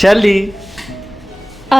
ਸ਼ੈਲੀ।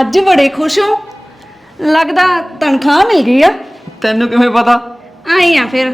ਅੱਜ ਬੜੇ ਖੁਸ਼ ਹੋ। ਲੱਗਦਾ ਤਨਖਾਹ ਮਿਲ ਗਈ ਆ। ਤੈਨੂੰ ਕਿਵੇਂ ਪਤਾ? ਆਈ ਆ ਫਿਰ।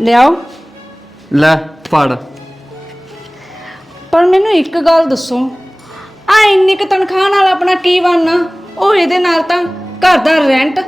ਲਿਆਓ। ਲੈ ਪੜ ਪਰ ਮੈਨੂੰ ਇੱਕ ਗੱਲ ਦੱਸੋ। ਆ ਇੰਨੀ ਕੁ ਤਨਖਾਹ ਨਾਲ ਆਪਣਾ ਕੀ ਬਣਨਾ? ਉਹ ਇਹਦੇ ਨਾਲ ਤਾਂ ਘਰ ਦਾ ਰੈਂਟ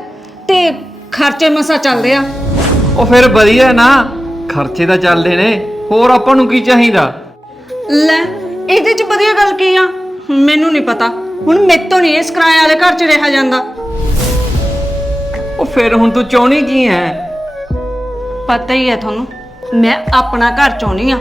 ਤੇ ਖਰਚੇ ਮਸਾ ਚੱਲਦੇ ਆ। ਉਹ ਫਿਰ ਵਧੀਆ ਨਾ। ਖਰਚੇ ਤਾਂ ਚੱਲਦੇ ਨੇ। ਹੋਰ ਆਪਾਂ ਨੂੰ ਕੀ ਚਾਹੀਦਾ? ਲੈ ਇਹਦੇ ਚ ਵਧੀਆ ਗੱਲ ਕੀ ਆ? ਮੈਨੂੰ ਨਹੀਂ ਪਤਾ। ਹੁਣ ਮੇਰੇ ਤੋਂ ਨਹੀਂ ਇਸ ਕਿਰਾਏ ਵਾਲੇ ਘਰ ਚ ਰਿਹਾ ਜਾਂਦਾ। ਉਹ ਫਿਰ ਹੁਣ ਤੂੰ ਚਾਹਣੀ ਕੀ ਹੈ ਪਤਾ ਹੀ ਹੈ ਤੁਹਾਨੂੰ ਮੈਂ ਆਪਣਾ ਘਰ ਚਾਹੁੰਦੀ ਆ।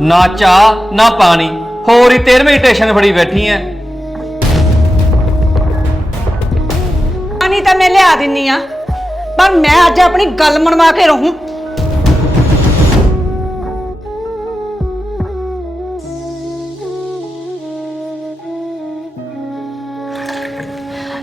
ਨਾ ਚਾਹ ਨਾ ਪਾਣੀ ਹੋਰ ਹੀ 13ਵੀਂ ਸਟੇਸ਼ਨ ਫੜੀ ਬੈਠੀ ਐ। ਪਾਣੀ ਤਾਂ ਮੈਂ ਲਿਆ ਦਿੰਨੀ ਆ ਪਰ ਮੈਂ ਅੱਜ ਆਪਣੀ ਗੱਲ ਮਨਵਾ ਕੇ ਰਹੂੰ।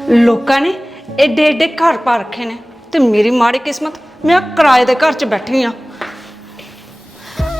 ਲੋਕਾਂ ਨੇ ਏਡੇ ਏਡੇ ਘਰ ਪਾ ਰੱਖੇ ਨੇ ਤੇ ਮੇਰੀ ਮਾੜੀ ਕਿਸਮਤ ਮੈਂ ਆਹ ਕਿਰਾਏ ਦੇ ਘਰ 'ਚ ਬੈਠੀ ਆ।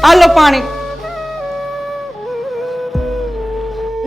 ਆ ਲੋ ਪਾਣੀ।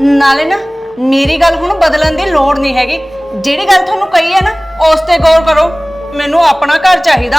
ਨਾਲੇ ਨਾ ਮੇਰੀ ਗੱਲ ਹੁਣ ਬਦਲਣ ਦੀ ਲੋੜ ਨਹੀਂ ਹੈਗੀ। ਜਿਹੜੀ ਗੱਲ ਤੁਹਾਨੂੰ ਕਹੀ ਹੈ ਨਾ ਉਸ ਤੇ ਗੌਰ ਕਰੋ। ਮੈਨੂੰ ਆਪਣਾ ਘਰ ਚਾਹੀਦਾ।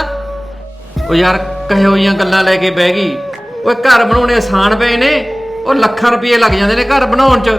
ਉਹ ਯਾਰ ਕਹੇ ਹੋਈਆਂ ਗੱਲਾਂ ਲੈ ਕੇ ਬਹਿ ਗਈ। ਓਏ ਘਰ ਬਣਾਉਣੇ ਆਸਾਨ ਪਏ ਨੇ। ਉਹ ਲੱਖਾਂ ਰੁਪਏ ਲੱਗ ਜਾਂਦੇ ਨੇ ਘਰ ਬਣਾਉਣ 'ਚ।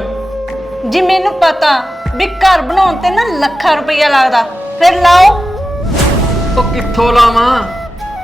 ਜੀ ਮੈਨੂੰ ਪਤਾ। ਵੀ ਘਰ ਬਣਾਉਣ ਤੇ ਨਾ ਲੱਖਾਂ ਰੁਪਈਆ ਲੱਗਦਾ। ਫਿਰ ਲਾਓ। ਉਹ ਕਿੱਥੋਂ ਲਾਵਾਂ?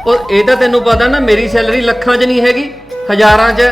ਉਹ ਇਹ ਤਾਂ ਤੈਨੂੰ ਪਤਾ ਨਾ ਮੇਰੀ ਸੈਲਰੀ ਲੱਖਾਂ 'ਚ ਨਹੀਂ ਹੈਗੀ ਹਜ਼ਾਰਾਂ 'ਚ।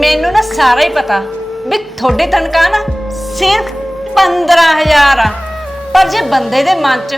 ਮੈਨੂੰ ਨਾ ਸਾਰਾ ਹੀ ਪਤਾ ਵੀ ਤੁਹਾਡੀ ਤਨਖਾਹ ਨਾ ਸਿਰਫ 15000 ਆ। ਪਰ ਜੇ ਬੰਦੇ ਦੇ ਮਨ 'ਚ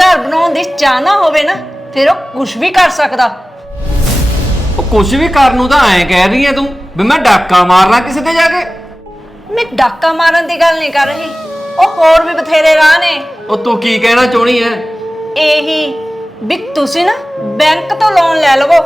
ਘਰ ਬਣਾਉਣ ਦੀ ਚਾਹ ਨਾ ਹੋਵੇ ਨਾ ਫਿਰ ਉਹ ਕੁਝ ਵੀ ਕਰ ਸਕਦਾ। ਉਹ ਕੁਝ ਵੀ ਕਰਨ ਨੂੰ ਤਾਂ ਐਂ ਕਹਿ ਰਹੀ ਐ ਤੂੰ ਵੀ ਮੈਂ ਡਾਕਾ ਮਾਰਨਾ ਕਿਸੇ ਤੇ ਜਾ ਕੇ। ਮੈਂ ਡਾਕਾ ਮਾਰਨ ਦੀ ਗੱਲ ਨਹੀਂ ਕਰ ਰਹੀ। ਉਹ ਹੋਰ ਵੀ ਬਥੇਰੇ ਰਾਹ ਨੇ। ਉਹ ਤੂੰ ਕੀ ਕਹਿਣਾ ਚਾਹਣੀ ਐ? ਇਹੀ ਵੀ ਤੁਸੀਂ ਨਾ ਬੈਂਕ ਤੋਂ ਲੋਨ ਲੈ ਲਵੋ।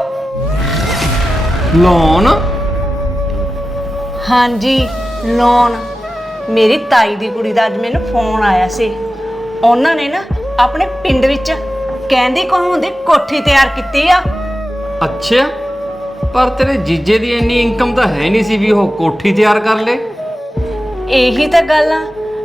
ਲੋਨ ਹਾਂਜੀ ਲੋਨ ਮੇਰੀ ਤਾਈ ਦੀ ਕੁੜੀ ਦਾ ਅੱਜ ਮੈਨੂੰ ਫੋਨ ਆਇਆ ਸੀ। ਉਹਨਾਂ ਨੇ ਨਾ ਆਪਣੇ ਪਿੰਡ ਵਿੱਚ ਕਹਿੰਦੀ ਕੋਹੋਂ ਦੀ ਕੋਠੀ ਤਿਆਰ ਕੀਤੀ ਆ। ਅੱਛਾ ਪਰ ਤੇਰੇ ਜੀਜੇ ਦੀ ਇੰਨੀ ਇਨਕਮ ਤਾਂ ਹੈ ਨਹੀਂ ਸੀ ਵੀ ਉਹ ਕੋਠੀ ਤਿਆਰ ਕਰ ਲੇ। ਇਹੀ ਤਾਂ ਗੱਲ ਆ।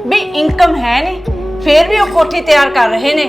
ਵੀ ਇਨਕਮ ਹੈ ਨਹੀਂ ਫਿਰ ਵੀ ਉਹ ਕੋਠੀ ਤਿਆਰ ਕਰ ਰਹੇ ਨੇ।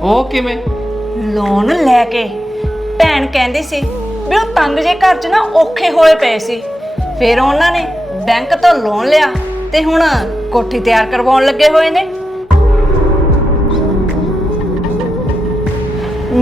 ਉਹ ਕਿਵੇਂ? ਲੋਨ ਲੈ ਕੇ। ਭੈਣ ਕਹਿੰਦੀ ਸੀ ਵੀ ਉਹ ਤੰਗ ਜੇ ਘਰ 'ਚ ਨਾ ਔਖੇ ਹੋਏ ਪਏ ਸੀ। ਫਿਰ ਉਹਨਾਂ ਨੇ ਬੈਂਕ ਤੋਂ ਲੋਨ ਲਿਆ ਤੇ ਹੁਣ ਕੋਠੀ ਤਿਆਰ ਕਰਵਾਉਣ ਲੱਗੇ ਹੋਏ ਨੇ।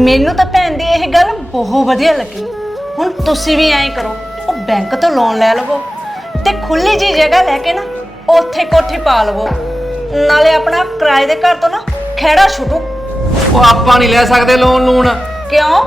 ਮੈਨੂੰ ਤਾਂ ਭੈਣ ਦੀ ਇਹ ਗੱਲ ਬਹੁਤ ਵਧੀਆ ਲੱਗੀ। ਹੁਣ ਤੁਸੀਂ ਵੀ ਐਂ ਕਰੋ ਉਹ ਬੈਂਕ ਤੋਂ ਲੋਨ ਲੈ ਲਵੋ ਤੇ ਖੁੱਲੀ ਜੀ ਜਗ੍ਹਾ ਲੈ ਕੇ ਨਾ ਉੱਥੇ ਕੋਠੀ ਪਾ ਲਵੋ। ਨਾਲੇ ਆਪਣਾ ਕਿਰਾਏ ਦੇ ਘਰ ਤੋਂ ਨਾ ਖਹਿੜਾ ਛੁੱਟੂ। ਉਹ ਆਪਾਂ ਨਹੀਂ ਲੈ ਸਕਦੇ ਲੋਨ ਲੂਣ। ਕਿਉਂ?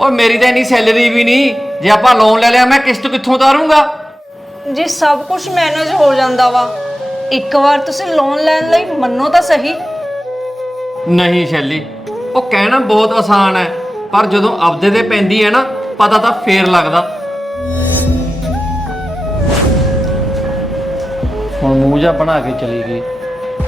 ਉਹ ਮੇਰੀ ਤਾਂ ਇੰਨੀ ਸੈਲਰੀ ਵੀ ਨਹੀਂ। ਜੇ ਆਪਾਂ ਲੋਨ ਲੈ ਲਿਆ ਮੈਂ ਕਿਸ਼ਤ ਕਿੱਥੋਂ ਉਤਾਰੂੰਗਾ? ਜੀ ਸਭ ਕੁਝ ਮੈਨੇਜ ਹੋ ਜਾਂਦਾ ਵਾ। ਇੱਕ ਵਾਰ ਤੁਸੀਂ ਲੋਨ ਲੈਣ ਲਈ ਮੰਨੋ ਤਾਂ ਸਹੀ। ਨਹੀਂ ਸ਼ੈਲੀ। ਉਹ ਕਹਿਣਾ ਬਹੁਤ ਆਸਾਨ ਹੈ। ਪਰ ਜਦੋਂ ਆਪਦੇ ਤੇ ਪੈਂਦੀ ਹੈ ਨਾ ਪਤਾ ਤਾਂ ਫੇਰ ਲੱਗਦਾ। ਹੁਣ ਮੂੰਹ ਜਾ ਬਣਾ ਕੇ ਚਲੀ ਗਈ।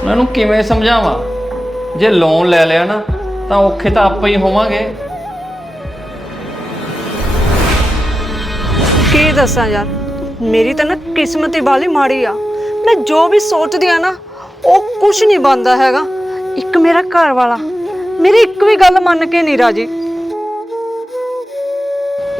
ਮੈਂ ਇਹਨੂੰ ਕਿਵੇਂ ਸਮਝਾਵਾਂ? ਜੇ ਲੋਨ ਲੈ ਲਿਆ ਨਾ, ਤਾਂ ਔਖੇ ਤਾਂ ਆਪਾਂ ਹੀ ਹੋਵਾਂਗੇ। ਕੀ ਦੱਸਾਂ ਯਾਰ? ਮੇਰੀ ਤਾਂ ਨਾ ਕਿਸਮਤ ਹੀ ਬਾਲੀ ਮਾੜੀ ਆ। ਮੈਂ ਜੋ ਵੀ ਸੋਚਦੀ ਆ ਨਾ, ਉਹ ਕੁਝ ਨਹੀਂ ਬਣਦਾ ਹੈਗਾ। ਇੱਕ ਮੇਰਾ ਘਰ ਵਾਲਾ। ਮੇਰੀ ਇੱਕ ਵੀ ਗੱਲ ਮੰਨ ਕੇ ਨਹੀਂ ਰਾਜੀ।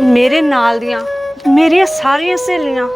ਮੇਰੇ ਨਾਲ ਦੀਆਂ, ਮੇਰੀਆਂ ਸਾਰੀਆਂ ਸਹੇਲੀਆਂ,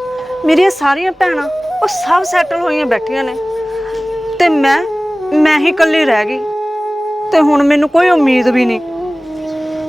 ਮੇਰੀਆਂ ਸਾਰੀਆਂ ਭੈਣਾਂ ਉਹ ਸਭ ਸੈਟਲ ਹੋਈਆਂ ਬੈਠੀਆਂ ਨੇ। ਤੇ ਮੈਂ ਮੈਂ ਹੀ ਇਕੱਲੀ ਰਹਿ ਗਈ। ਤੇ ਹੁਣ ਮੈਨੂੰ ਕੋਈ ਉਮੀਦ ਵੀ ਨਹੀਂ।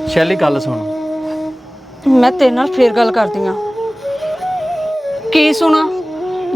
ਸ਼ੈਲੀ ਗੱਲ ਸੁਣ। ਮੈਂ ਤੇਰੇ ਨਾਲ ਫੇਰ ਗੱਲ ਕਰਦੀ ਆ। ਕੀ ਸੁਣਾ?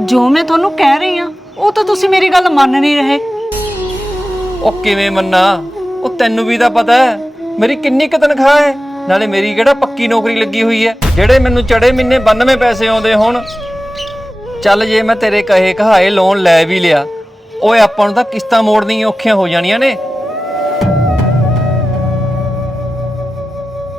ਜੋ ਮੈਂ ਤੁਹਾਨੂੰ ਕਹਿ ਰਹੀ ਆ ਉਹ ਤਾਂ ਤੁਸੀਂ ਮੇਰੀ ਗੱਲ ਮੰਨ ਨਹੀਂ ਰਹੇ। ਉਹ ਕਿਵੇਂ ਮੰਨਾ? ਉਹ ਤੈਨੂੰ ਵੀ ਤਾਂ ਪਤਾ ਹੈ ਮੇਰੀ ਕਿੰਨੀ ਕੁ ਤਨਖਾਹ ਹੈ। ਨਾਲੇ ਮੇਰੀ ਕਿਹੜਾ ਪੱਕੀ ਨੌਕਰੀ ਲੱਗੀ ਹੋਈ ਹੈ? ਜਿਹੜੇ ਮੈਨੂੰ ਚੜੇ ਮਹੀਨੇ 92 ਪੈਸੇ ਆਉਂਦੇ ਹੁਣ ਚੱਲ ਜੇ ਮੈਂ ਤੇਰੇ ਕਹੇ ਕਹਾਏ ਲੋਨ ਲੈ ਵੀ ਲਿਆ ਓਏ ਆਪਾਂ ਨੂੰ ਤਾਂ ਕਿਸ਼ਤਾਂ ਮੋੜਨੀਆਂ ਔਖੀਆਂ ਹੋ ਜਾਣੀਆਂ ਨੇ।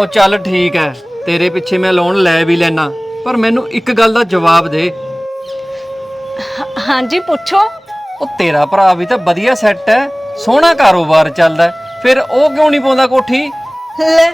ਉਹ ਚੱਲ ਠੀਕ ਹੈ ਤੇਰੇ ਪਿੱਛੇ ਮੈਂ ਲੋਨ ਲੈ ਵੀ ਲੈਣਾ ਪਰ ਮੈਨੂੰ ਇੱਕ ਗੱਲ ਦਾ ਜਵਾਬ ਦੇ। ਹਾਂਜੀ ਪੁੱਛੋ। ਉਹ ਤੇਰਾ ਭਰਾ ਵੀ ਤਾਂ ਵਧੀਆ ਸੈੱਟ ਹੈ ਸੋਹਣਾ ਕਾਰੋਬਾਰ ਚੱਲਦਾ। ਫਿਰ ਉਹ ਕਿਉਂ ਨਹੀਂ ਪਾਉਂਦਾ ਕੋਠੀ? ਲੈ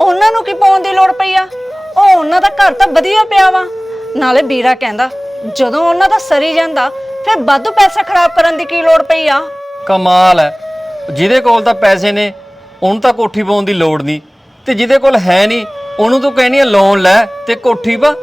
ਉਹਨਾਂ ਨੂੰ ਕੀ ਪਾਉਣ ਦੀ ਲੋੜ ਪਈ ਆ? ਉਹ ਉਹਨਾਂ ਦਾ ਘਰ ਤਾਂ ਵਧੀਆ ਪਿਆ ਵਾ। ਨਾਲੇ ਵੀਰਾ ਕਹਿੰਦਾ ਜਦੋਂ ਉਹਨਾਂ ਦਾ ਸਰੀ ਜਾਂਦਾ ਫਿਰ ਵਾਧੂ ਪੈਸਾ ਖਰਾਬ ਕਰਨ ਦੀ ਕੀ ਲੋੜ ਪਈ ਆ? ਕਮਾਲ ਹੈ। ਜਿਹਦੇ ਕੋਲ ਤਾਂ ਪੈਸੇ ਨੇ ਉਹਨੂੰ ਤਾਂ ਕੋਠੀ ਪਾਉਣ ਦੀ ਲੋੜ ਨਹੀਂ। ਤੇ ਜਿਹਦੇ ਕੋਲ ਹੈ ਨਹੀਂ ਉਹਨੂੰ ਤੂੰ ਕਹਿਣੀ ਆ ਲੋਨ ਲੈ ਤੇ ਕੋਠੀ ਪਾ।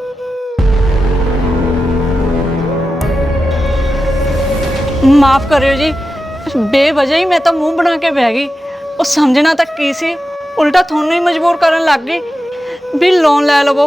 ਮਾਫ ਕਰਿਓ ਜੀ ਬੇਵਜ੍ਹਾ ਹੀ ਮੈਂ ਤਾਂ ਮੂੰਹ ਬਣਾ ਕੇ ਬਹਿ ਗਈ। ਉਹ ਸਮਝਣਾ ਤਾਂ ਕੀ ਸੀ? ਉਲਟਾ ਤੁਹਾਨੂੰ ਹੀ ਮਜਬੂਰ ਕਰਨ ਲੱਗ ਗਈ। ਵੀ ਲੋਨ ਲੈ ਲਵੋ।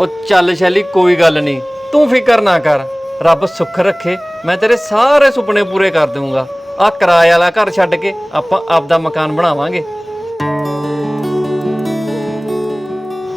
ਉਹ ਚੱਲ ਸ਼ੈਲੀ ਕੋਈ ਗੱਲ ਨਹੀਂ। ਤੂੰ ਫਿਕਰ ਨਾ ਕਰ। ਰੱਬ ਸੁੱਖ ਰੱਖੇ। ਮੈਂ ਤੇਰੇ ਸਾਰੇ ਸੁਪਨੇ ਪੂਰੇ ਕਰ ਦਊਂਗਾ ਆ ਕਿਰਾਏ ਵਾਲਾ ਘਰ ਛੱਡ ਕੇ ਆਪਾਂ ਆਪਦਾ ਮਕਾਨ ਬਣਾਵਾਂਗੇ।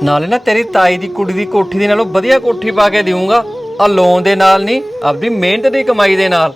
ਨਾਲੇ ਨਾ ਤੇਰੀ ਤਾਈ ਦੀ ਕੁੜੀ ਦੀ ਕੋਠੀ ਦੇ ਨਾਲੋਂ ਵਧੀਆ ਕੋਠੀ ਪਾ ਕੇ ਦੇਊਂਗਾ। ਆ ਲੋਨ ਦੇ ਨਾਲ ਨਹੀਂ ਆਪਦੀ ਮਿਹਨਤ ਦੀ ਕਮਾਈ ਦੇ ਨਾਲ।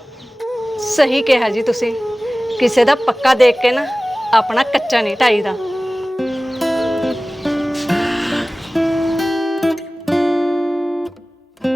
ਸਹੀ ਕਿਹਾ ਜੀ ਤੁਸੀਂ। ਕਿਸੇ ਦਾ ਪੱਕਾ ਦੇਖ ਕੇ ਨਾ ਆਪਣਾ ਕੱਚਾ ਨਹੀਂ ਢਾਈਦਾ